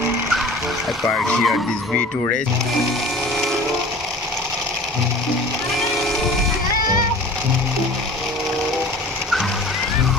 I parked here this V2 race.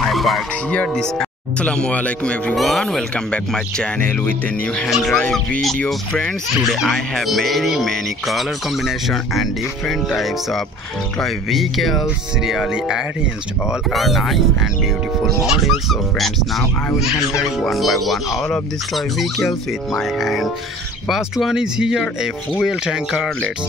I parked here this Assalamualaikum everyone. Welcome back my channel with a new hand drive video friends. Today I have many many color combination and different types of toy vehicles. Really arranged all are nice and beautiful models. So friends now I will hand drive one by one all of these toy vehicles with my hand. First one is here a fuel tanker. Let's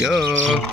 go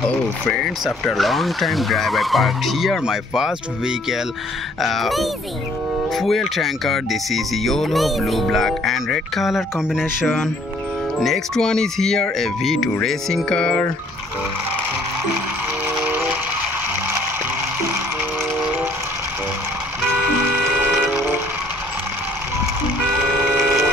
Oh friends, after a long time drive I parked here my first vehicle uh, fuel tanker. This is yellow blue black and red color combination. Next one is here a V2 racing car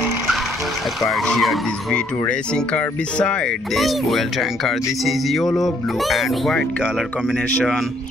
I parked here this V2 racing car beside this fuel tanker. This is yellow, blue and white color combination.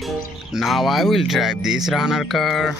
Now I will drive this runner car.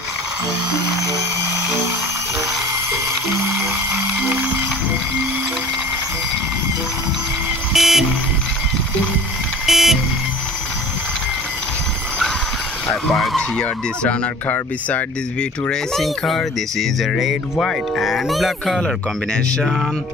I parked here this runner car beside this V2 racing car. This is a red, white and black color combination.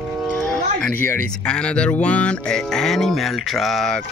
And here is another one, a animal truck.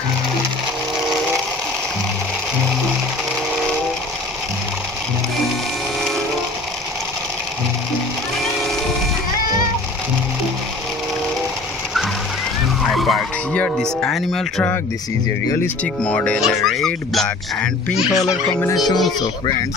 Parked here this animal truck. This is a realistic model, a red, black and pink color combination. So friends,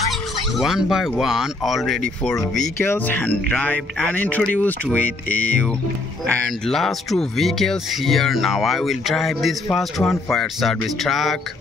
one by one already four vehicles hand drive and introduced with you. And last two vehicles here. Now I will drive this first one fire service truck.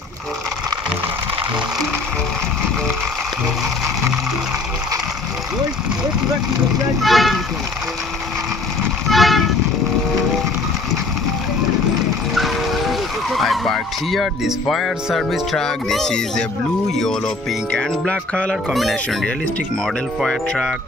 Here this fire service truck. This is a blue, yellow, pink and black color combination realistic model fire truck.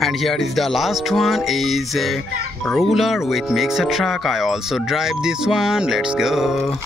And here is the last one is a ruler with mixer truck. I also drive this one. Let's go.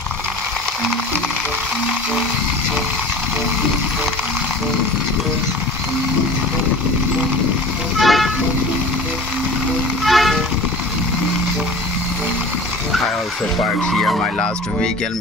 Also parked here my last vehicle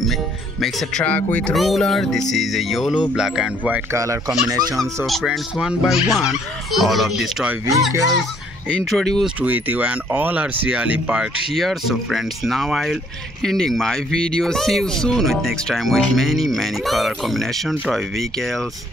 makes a truck with ruler. This is a yellow, black and white color combination. So friends, one by one, all of these toy vehicles introduced with you and all are serially parked here. So friends, now I'll ending my video. See you soon with next time with many many color combination toy vehicles.